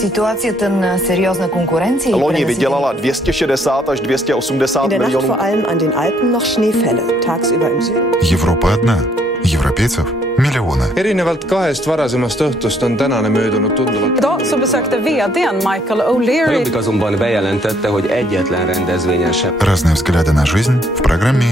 Ситуацията на сериозна конкуренция. Loni vydělala 260 až 280 In der Nacht milionů. vor allem an den Alpen noch Schneefälle. Tagsüber im Süden. Европа одна. Европейцев миллионы. erinevalt kahest varasemast õhtust on tänane möödunud tunduvalt. Idag så besökte vdn Michael O'Leary Jobbik azonban bejelentette, hogy egyetlen rendezvényen sem Разные взгляды на жизнь в программе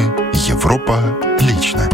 «Европа лично».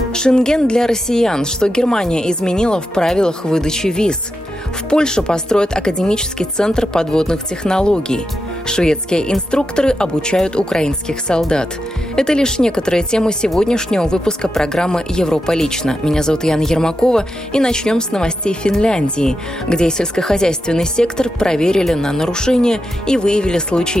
Шенген для россиян, что Германия изменила в правилах выдачи виз. В Польше построят академический центр подводных технологий. Шведские инструкторы обучают украинских солдат. Это лишь некоторые темы сегодняшнего выпуска программы «Европа лично». Меня зовут Яна Ермакова, и начнем с новостей Финляндии, где сельскохозяйственный сектор проверили на нарушения и выявили случаи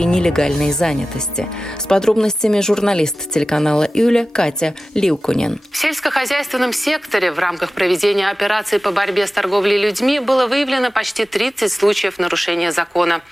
нелегальной занятости. С подробностями журналист телеканала Юля Катя Лиукунин. В сельскохозяйственном секторе в рамках проведения операции по борьбе с торговлей людьми было выявлено почти 30 случаев нарушения закона.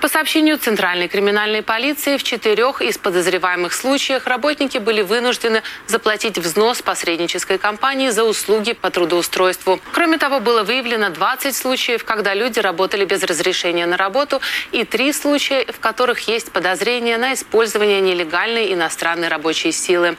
По сообщению Центральной криминальной полиции, в четырех из подозреваемых случаях работники были вынуждены заплатить взнос посреднической компании за услуги по трудоустройству. Кроме того, было выявлено 20 случаев, когда люди работали без разрешения на работу, и три случая, в которых есть подозрение на использование нелегальной иностранной рабочей силы.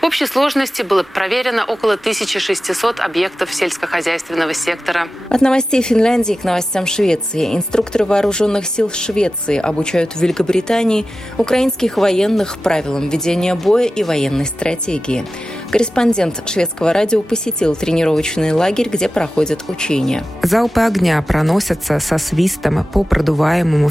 В общей сложности было проверено около 1600 объектов сельскохозяйственного сектора. От новостей Финляндии к новостям Швеции. Инструкторы вооруженных сил Швеции обучают в Великобритании украинских военных правилам ведения боя и военной стратегии. Корреспондент шведского радио посетил тренировочный лагерь, где проходят учения. Залпы огня проносятся со свистом по продуваемому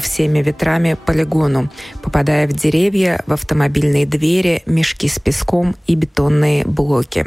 всеми ветрами полигону, попадая в деревья, в автомобильные двери, мешки с песком и бетонные блоки.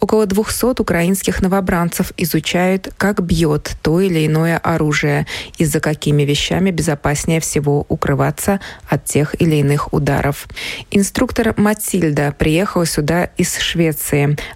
Около 200 украинских новобранцев изучают, как бьет то или иное оружие и за какими вещами безопаснее всего укрываться от тех или иных ударов. Инструктор Матильда приехала сюда из Швеции.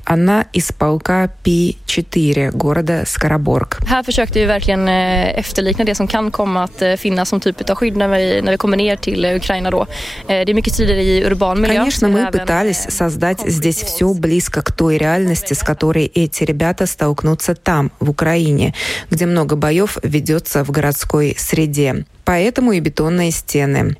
Она из полка Пи-4 города Скараборг. Här försökte vi verkligen eh, efterlikna det som kan komma att eh, finnas som typ av skydd när vi, när vi kommer ner till eh, Ukraina. Då. Det är mycket strider i urban miljö. Конечно, мы пытались создать здесь все близко к той реальности, с которой эти ребята столкнутся там, в Украине, где много боев ведется в городской среде. Поэтому и бетонные стены.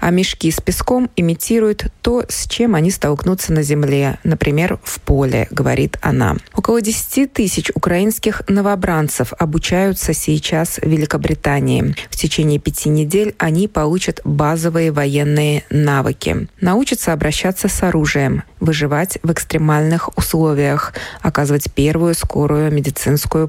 А мешки с песком имитируют то, с чем они столкнутся на земле, например, в поле, говорит она. Около 10 тысяч украинских новобранцев обучаются сейчас в Великобритании. В течение пяти недель они получат базовые военные навыки. Научатся обращаться с оружием, выживать в экстремальных условиях, оказывать первую скорую медицинскую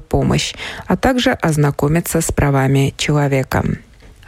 помощь, а также ознакомиться с правами человека.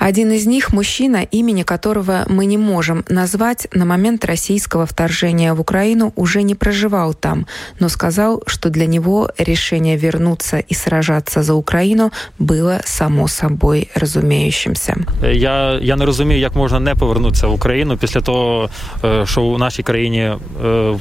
Один из них, мужчина, имени которого мы не можем назвать, на момент российского вторжения в Украину уже не проживал там, но сказал, что для него решение вернуться и сражаться за Украину было само собой разумеющимся. Я, я не розумію, як можна не повернутися в Україну після того, е, що у нашій країні е,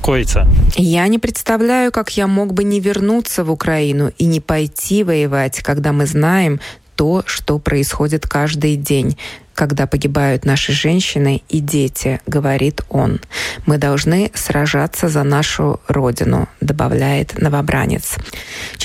коїться. Я не представляю, как я мог бы не вернуться в Украину и не пойти воевать, когда мы знаем то, что происходит каждый день, когда погибают наши женщины и дети, говорит он. Мы должны сражаться за нашу родину, добавляет новобранец.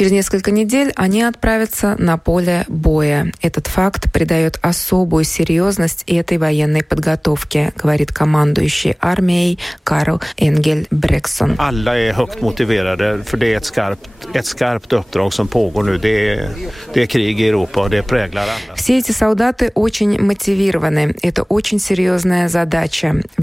Через несколько недель они отправятся на поле боя. Этот факт придает особую серьезность этой военной подготовке, говорит командующий армией Карл Энгель Брексон. Alla är högt motiverade för det är ett skarpt, ett skarpt uppdrag som pågår nu. Det är, det är krig i Europa och det präglar alla. Все эти солдаты очень мотивированы. Это очень серьезная задача. В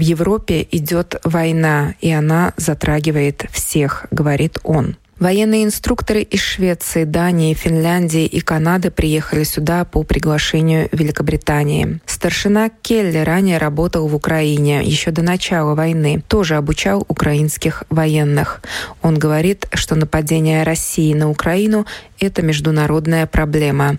Европе идет война, и она затрагивает всех, говорит он. Военные инструкторы из Швеции, Дании, Финляндии и Канады приехали сюда по приглашению Великобритании. Старшина Келли ранее работал в Украине еще до начала войны, тоже обучал украинских военных. Он говорит, что нападение России на Украину – это международная проблема,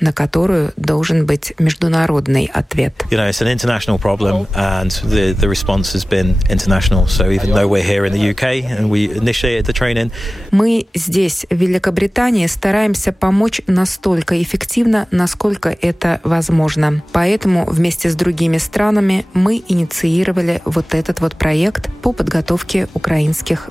на которую должен быть международный ответ. You know, it's an international problem, and the, the response has been international. So even though we're here in the UK and we initiated the training, Мы Мы здесь, в Великобритании, стараемся помочь настолько эффективно, насколько это возможно. Поэтому вместе с другими странами мы инициировали вот этот вот проект по подготовке украинских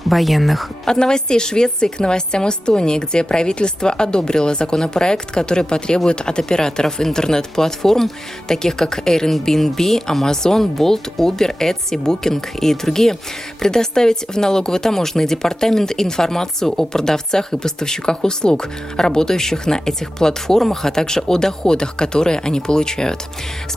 военных. От новостей Швеции к новостям Эстонии, где правительство одобрило законопроект, который потребует от операторов интернет-платформ, таких как Airbnb, Amazon, Bolt, Uber, Etsy, Booking и другие, предоставить в налогово-таможенный департамент информацию о продавцах и поставщиках услуг, работающих на этих платформах, а также о доходах, которые они получают. С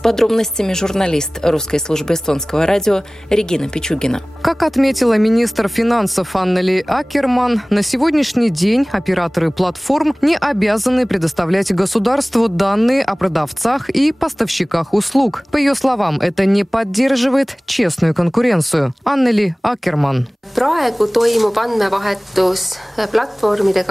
подробностями журналист русской службы эстонского радио Регина Пичугина. Как отметила министр финансов Аннели Акерман, на сегодняшний день операторы платформ не обязаны предоставлять государству данные о продавцах и поставщиках услуг. По ее словам, это не поддерживает честную конкуренцию. Аннели Акерман.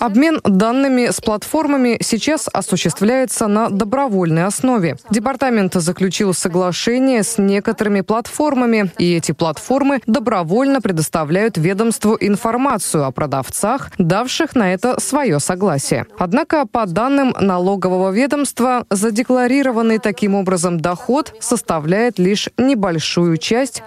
Обмен данными с платформами сейчас осуществляется на добровольной основе. Департамент заключил соглашение с некоторыми платформами, и эти платформы добровольно предоставляют ведомству информацию о продавцах, давших на это свое согласие. Однако, по данным налогового ведомства, задекларированный таким образом доход составляет лишь небольшую часть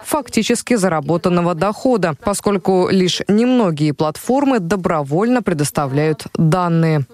фактически заработанного дохода, поскольку лишь немногие платформы добровольно предоставляют данные.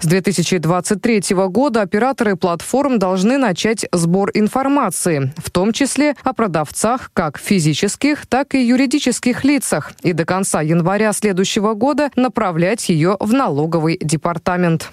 С 2023 года операторы платформ должны начать сбор информации, в том числе о продавцах как физических, так и юридических лицах, и до конца января следующего года направлять ее в налоговый департамент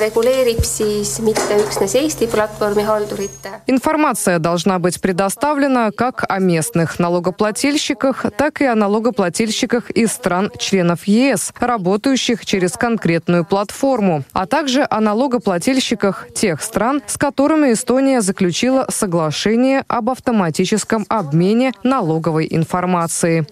reguleerib siis mitte üksnes Eesti platvormihaldurite. Информация должна быть предоставлена как о местных налогоплательщиках, так и о налогоплательщиках из стран-членов ЕС, работающих через конкретную платформу, а также о налогоплательщиках тех стран, с которыми Эстония заключила соглашение об автоматическом обмене налоговой информации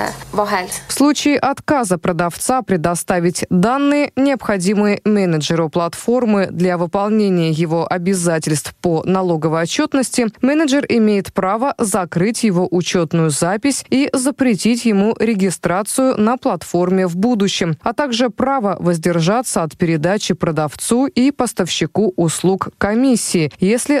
vahel. В случае отказа продавца предоставить данные, необходимые менеджеру платформы для выполнения его обязательств по налоговой отчетности, менеджер имеет право закрыть его учетную запись и запретить ему регистрацию на платформе в будущем, а также право воздержаться от передачи продавцу и поставщику услуг комиссии, если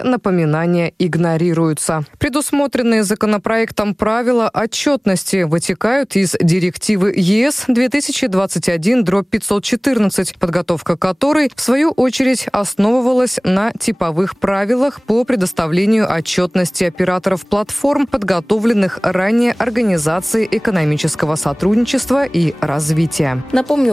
напоминания игнорируются. Предусмотренные законопроектом правила отчетности вытекают из директивы ЕС 2021-514, подготовка которой, в свою очередь, основывалась на типовых правилах по предоставлению отчетности операторов платформ, подготовленных ранее Организацией экономического сотрудничества и развития. Напомню,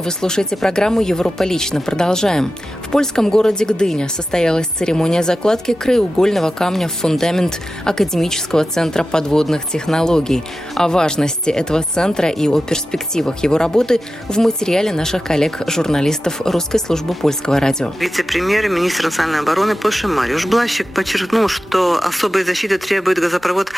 вы слушаете программу «Европа лично». Продолжаем. В польском городе Гдыня состоялась церемония закладки краеугольного камня в фундамент Академического центра подводных технологий технологий. О важности этого центра и о перспективах его работы в материале наших коллег-журналистов русской службы польского радио. Вице-премьер и министр национальной обороны Польши Мариуш Блащик подчеркнул, что особой защиты требует газопровод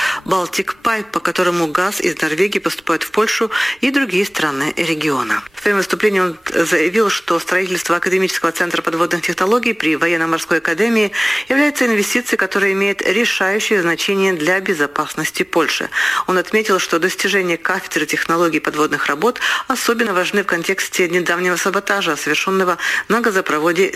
«Балтик Пайп», по которому газ из Норвегии поступает в Польшу и другие страны региона. В своем выступлении он заявил, что строительство Академического центра подводных технологий при Военно-морской академии является инвестицией, которая имеет решающее значение для безопасности Польши. Он отметил, что достижения кафедры технологий подводных работ особенно важны в контексте недавнего саботажа, совершенного на газопроводе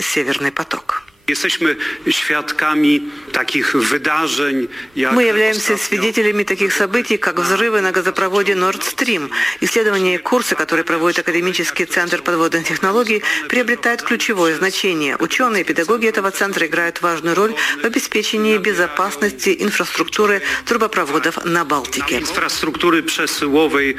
«Северный поток». Jesteśmy świadkami takich wydarzeń, jak Мы являемся свидетелями таких событий, как взрывы на газопроводе Nord Stream. Исследования и курсы, которые проводит Академический центр подводных технологий, приобретают ключевое значение. Ученые и педагоги этого центра играют важную роль в обеспечении безопасности инфраструктуры трубопроводов на Балтике. Инфраструктуры przesyłowej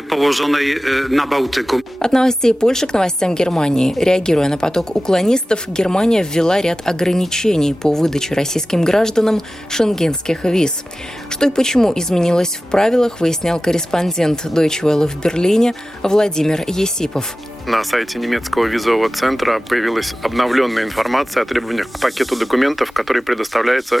положенной на Балтику. От новостей Польши к новостям Германии. Реагируя на поток уклонистов, Германия ввела ряд ряд ограничений по выдаче российским гражданам шенгенских виз. Что и почему изменилось в правилах, выяснял корреспондент Deutsche Welle в Берлине Владимир Есипов. На сайте немецкого визового центра появилась обновленная информация о требованиях к пакету документов, который предоставляется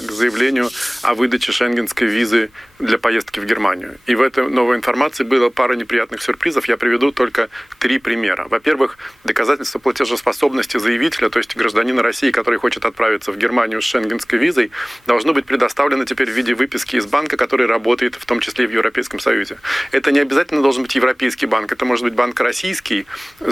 к заявлению о выдаче шенгенской визы для поездки в Германию. И в этой новой информации было пара неприятных сюрпризов. Я приведу только три примера. Во-первых, доказательство платежеспособности заявителя, то есть гражданина России, который хочет отправиться в Германию с шенгенской визой, должно быть предоставлено теперь в виде выписки из банка, который работает в том числе и в Европейском Союзе. Это не обязательно должен быть европейский банк, это может быть банк российский,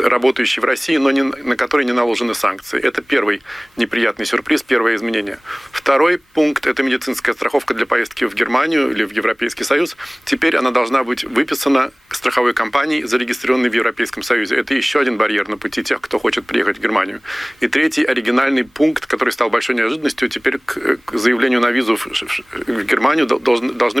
работающий в России, но не, на который не наложены санкции. Это первый неприятный сюрприз, первое изменение. Второй пункт – это медицинская страховка для поездки в Германию или в Европейский Союз. Теперь она должна быть выписана страховой компанией, зарегистрированной в Европейском Союзе. Это еще один барьер на пути тех, кто хочет приехать в Германию. И третий оригинальный пункт, который стал большой неожиданностью, теперь к, к заявлению на визу в, в Германию должны, должны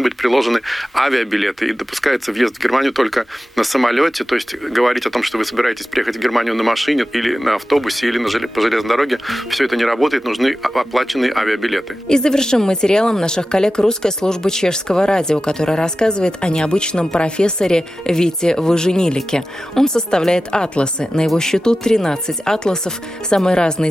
быть приложены авиабилеты. И допускается въезд в Германию только на самолете. То есть говорить о том, что вы собираетесь приехать в Германию на машине или на автобусе или на, по железной дороге, все это не работает. Нужны оплаченные авиабилеты. И завершим материалом наших коллег русской службы чешского радио, которая рассказывает о необычном профессоре Вите Выженилике. Он составляет атласы. На его счету 13 атласов самой разной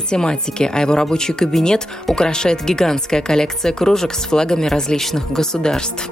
тематики, а его рабочий кабинет украшает гигантская коллекция кружек с флагами различных государств.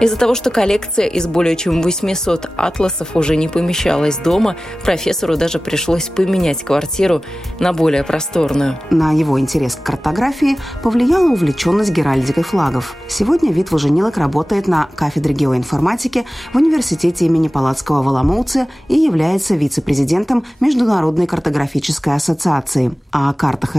Из-за того, что коллекция из более чем 800 атласов уже не помещалась дома, профессору даже пришлось поменять квартиру на более просторную. На его интерес к картографии повлияла увлеченность геральдикой флагов. Сегодня вид Важенилок работает на кафедре геоинформатики в университете имени Палацкого в Аламоуце и является вице-президентом Международной картографической ассоциации. А о картах и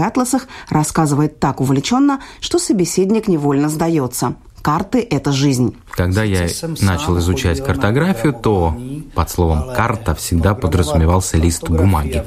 атласах рассказывает так увлеченно, что собеседник невольно сдается. Карты – это жизнь. Когда я начал изучать картографию, то под словом «карта» всегда подразумевался лист бумаги.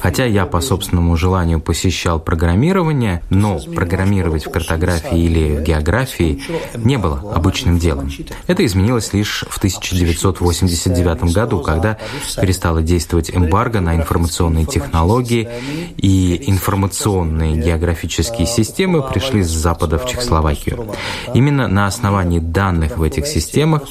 Хотя я по собственному желанию посещал программирование, но программировать в картографии или в географии не было обычным делом. Это изменилось лишь в 1989 году, когда перестала действовать эмбарго на информационные технологии, и информационные географические системы пришли с запада в Чехословакию. Именно на основании данных в этих системах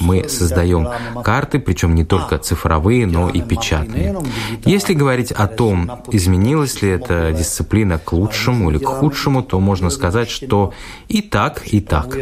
мы создаем карты, причем не только цифровые, но и печатные. Если говорить о том, изменилась ли эта дисциплина к лучшему или к худшему, то можно сказать, что и так, и так.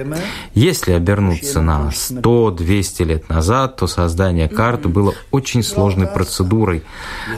Если обернуться на 100-200 лет назад, то создание карт было очень сложной процедурой.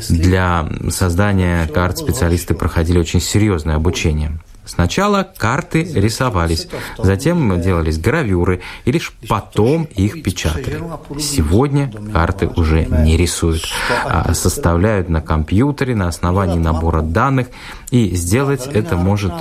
Для создания карт специалисты проходили очень серьезное обучение. Сначала карты рисовались, затем делались гравюры, и лишь потом их печатали. Сегодня карты уже не рисуют, а составляют на компьютере на основании набора данных, и сделать это может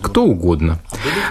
кто угодно.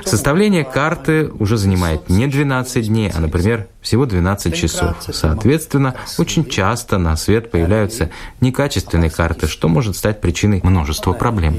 Составление карты уже занимает не 12 дней, а, например, всего 12 часов. Соответственно, очень часто на свет появляются некачественные карты, что может стать причиной множества проблем.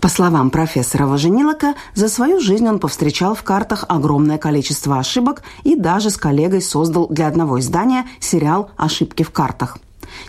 По словам профессора Важенилока, за свою жизнь он повстречал в картах огромное количество ошибок и даже с коллегой создал для одного издания сериал «Ошибки в картах».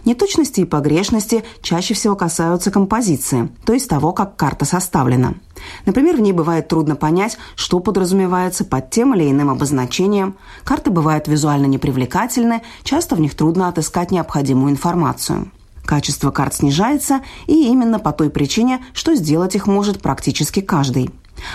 Неточности и погрешности чаще всего касаются композиции, то есть того, как карта составлена. Например, в ней бывает трудно понять, что подразумевается под тем или иным обозначением. Карты бывают визуально непривлекательны, часто в них трудно отыскать необходимую информацию. Качество карт снижается, и именно по той причине, что сделать их может практически каждый.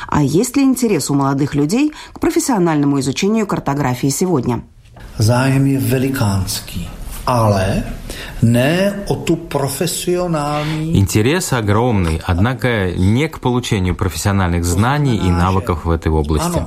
А есть ли интерес у молодых людей к профессиональному изучению картографии сегодня? Je velikánský, ale Интерес огромный, однако не к получению профессиональных знаний и навыков в этой области.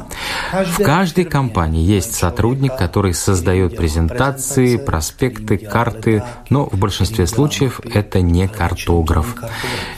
В каждой компании есть сотрудник, который создает презентации, проспекты, карты, но в большинстве случаев это не картограф.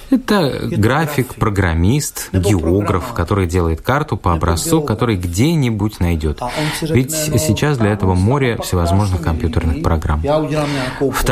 Это график, программист, географ, который делает карту по образцу, который где-нибудь найдет. Ведь сейчас для этого море всевозможных компьютерных программ.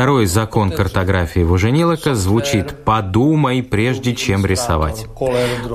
Второй закон картографии Вуженилока звучит «подумай, прежде чем рисовать».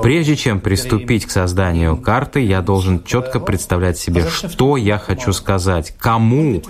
Прежде чем приступить к созданию карты, я должен четко представлять себе, что я хочу сказать, кому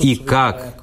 и как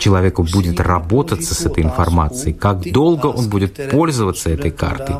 человеку будет работаться с этой информацией, как долго он будет пользоваться этой картой.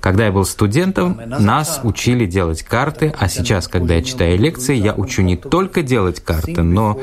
Когда я был студентом, нас учили делать карты, а сейчас, когда я читаю лекции, я учу не только делать карты, но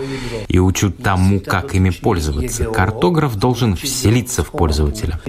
и учу тому, как ими пользоваться. Картограф должен вселиться в пользователя.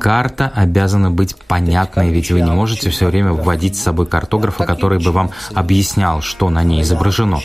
Карта обязана быть понятной, ведь вы не можете все время вводить с собой картографа, который бы вам объяснял, что на ней изображено.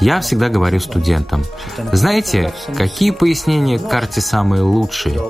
Я всегда говорю студентам, знаете, какие пояснения к карте самые лучшие?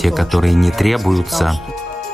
Те, которые не требуются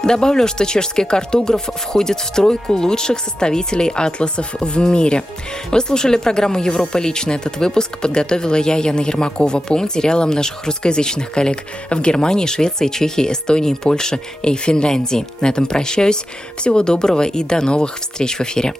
Добавлю, что чешский картограф входит в тройку лучших составителей атласов в мире. Вы слушали программу «Европа лично». Этот выпуск подготовила я, Яна Ермакова, по материалам наших русскоязычных коллег в Германии, Швеции, Чехии, Эстонии, Польше и Финляндии. На этом прощаюсь. Всего доброго и до новых встреч в эфире.